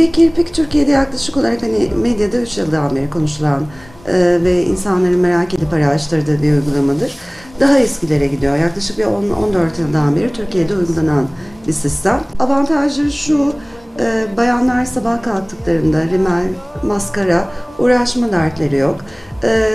İpek Kirpik Türkiye'de yaklaşık olarak hani medyada 3 yıldan beri konuşulan e, ve insanların merak edip araştırdığı bir uygulamadır. Daha eskilere gidiyor. Yaklaşık bir 10-14 yıldan beri Türkiye'de uygulanan bir sistem. Avantajları şu, e, bayanlar sabah kalktıklarında rimel, maskara, uğraşma dertleri yok. E,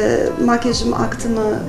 makyajım aktı mı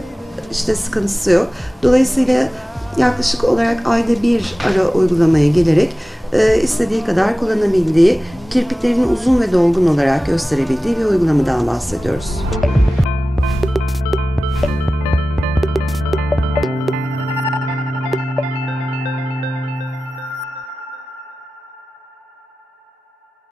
işte sıkıntısı yok. Dolayısıyla yaklaşık olarak ayda bir ara uygulamaya gelerek e, istediği kadar kullanabildiği, kirpiklerini uzun ve dolgun olarak gösterebildiği bir uygulamadan bahsediyoruz.